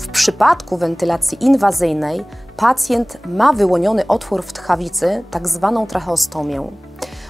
W przypadku wentylacji inwazyjnej pacjent ma wyłoniony otwór w tchawicy, tak zwaną tracheostomię.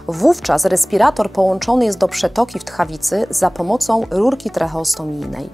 Wówczas respirator połączony jest do przetoki w tchawicy za pomocą rurki tracheostomijnej.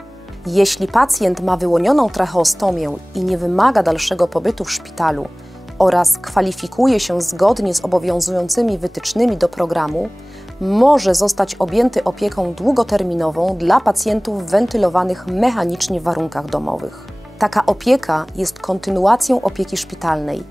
Jeśli pacjent ma wyłonioną tracheostomię i nie wymaga dalszego pobytu w szpitalu oraz kwalifikuje się zgodnie z obowiązującymi wytycznymi do programu, może zostać objęty opieką długoterminową dla pacjentów wentylowanych mechanicznie w warunkach domowych. Taka opieka jest kontynuacją opieki szpitalnej.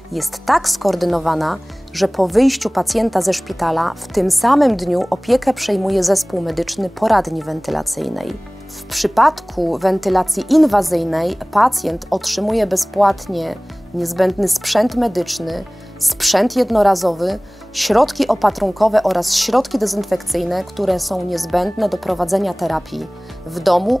Jest tak skoordynowana, że po wyjściu pacjenta ze szpitala w tym samym dniu opiekę przejmuje zespół medyczny poradni wentylacyjnej. W przypadku wentylacji inwazyjnej pacjent otrzymuje bezpłatnie niezbędny sprzęt medyczny, sprzęt jednorazowy, środki opatrunkowe oraz środki dezynfekcyjne, które są niezbędne do prowadzenia terapii w domu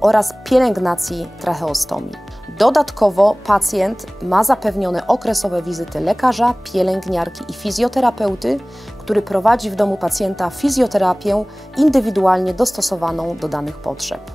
oraz pielęgnacji tracheostomii. Dodatkowo pacjent ma zapewnione okresowe wizyty lekarza, pielęgniarki i fizjoterapeuty, który prowadzi w domu pacjenta fizjoterapię indywidualnie dostosowaną do danych potrzeb.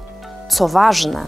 Co ważne,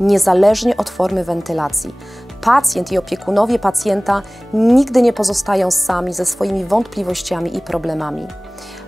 niezależnie od formy wentylacji, pacjent i opiekunowie pacjenta nigdy nie pozostają sami ze swoimi wątpliwościami i problemami.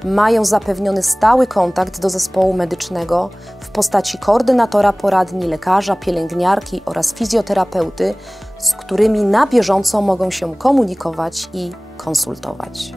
Mają zapewniony stały kontakt do zespołu medycznego w postaci koordynatora poradni, lekarza, pielęgniarki oraz fizjoterapeuty, z którymi na bieżąco mogą się komunikować i konsultować.